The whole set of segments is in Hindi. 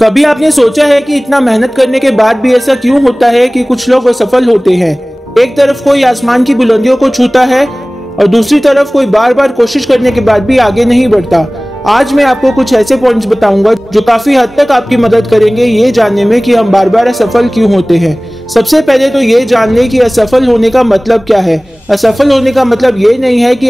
कभी आपने सोचा है कि इतना मेहनत करने के बाद भी ऐसा क्यों होता है कि कुछ लोग असफल होते हैं? एक तरफ़ कोई आसमान की बुलंदियों को छूता है और दूसरी तरफ़ कोई बार बार कोशिश करने के बाद भी आगे नहीं बढ़ता। आज मैं आपको कुछ ऐसे पॉइंट्स बताऊँगा जो काफ़ी हद तक आपकी मदद करेंगे ये जानने में कि हम बार बार असफल क्यों होते हैं। सबसे पहले तो ये जान लें कि असफल होने का मतलब क्या है। असफल होने का मतलब ये नहीं है कि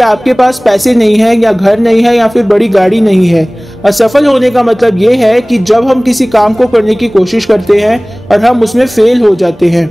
आपके पास पैसे नहीं है या घर नहीं है या फिर बड़ी गाड़ी नहीं है। असफल होने का मतलब ये है कि जब हम किसी काम को करने की कोशिश करते हैं और हम उसमें फेल हो जाते हैं।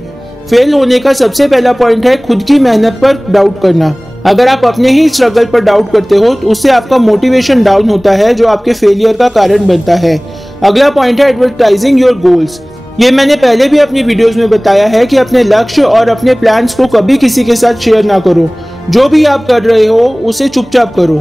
फेल होने का सबसे पहला पॉइंट है खुद की मेहनत पर डाउट करना। अगर आप अपने ही स्ट्रगल पर डाउट करते हो तो उससे आपका मोटिवेशन डाउन होता है, जो आपके फेलियर का कारण बनता है। अगला पॉइंट है एडवर्टाइजिंग योर गोल्स ये मैंने पहले भी अपनी वीडियोस में बताया है कि अपने लक्ष्य और अपने प्लान्स को कभी किसी के साथ शेयर ना करो। जो भी आप कर रहे हो, उसे चुपचाप करो।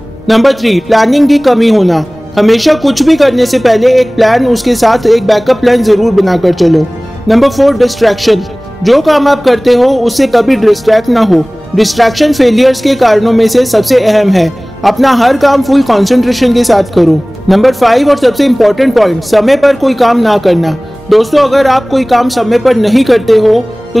नंबर थ्री प्लानिंग की कमी होना। हमेशा कुछ भी करने से पहले एक प्लान उसके साथ एक बैकअप प्लान ज़रूर बनाकर चलो। नंबर फोर डिस्ट्रैक्शन जो काम आप करते हो उससे कभी डिस्ट्रैक्ट ना हो। डिस्ट्रैक्शन फेलियर्स के कारणों में से सबसे अहम है। अपना हर काम फुल कंसंट्रेशन के साथ करो। नंबर फाइव और सबसे इम्पोर्टेंट पॉइंट समय पर कोई काम ना करना। दोस्तों, अगर आप कोई काम समय पर नहीं करते हो तो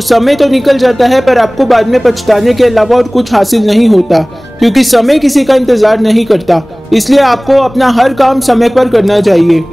समय तो निकल जाता है, पर आपको बाद में पछताने के अलावा और कुछ हासिल नहीं होता, क्योंकि समय किसी का इंतज़ार नहीं करता। इसलिए आपको अपना हर काम समय पर करना चाहिए।